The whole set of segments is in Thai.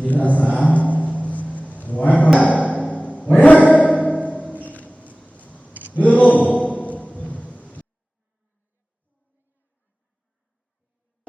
จิตอาสาหัวก่อนไว้นะมือลง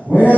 ไว้นะ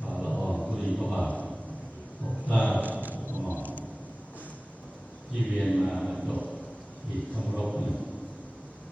ฝ่าละอองธุลีพระบาทปกเกล้าปกหมอที่เวียนมาบรรจบอีกคำรบหนึ่ง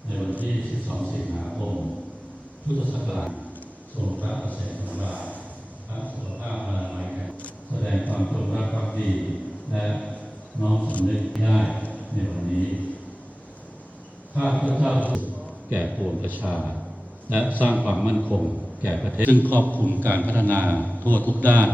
ในวันที่ 12 สิงหาคม พุทธศักราชทรงพระเกษมธรรมราชทั้งสุขภาพอนามัยแข็งแสดงความจงรักภักดี และน้อมสำนึกได้ในวันนี้ ข้าพระเจ้าแก่ปวงประชา และสร้างความมั่นคงแก่ประเทศ ซึ่งครอบคลุมการพัฒนาทั่วทุกด้าน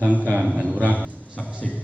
ทั้งการอนุรักษ์ศักดิ์สิทธิ์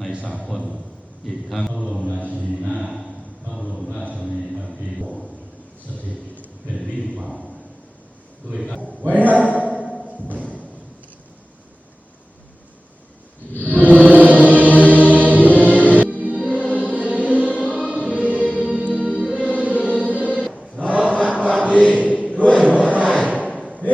ในสากลอีกทั้งพระบรมราชินีนาพระบรมราชชนนีพันปีสถิต ด้ว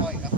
บ่อยครับ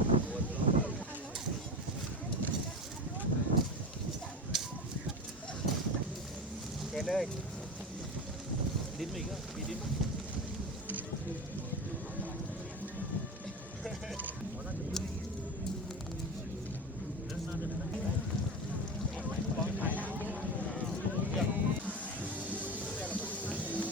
เกเลย ดิ้นไหมคกแล้มีดิ้น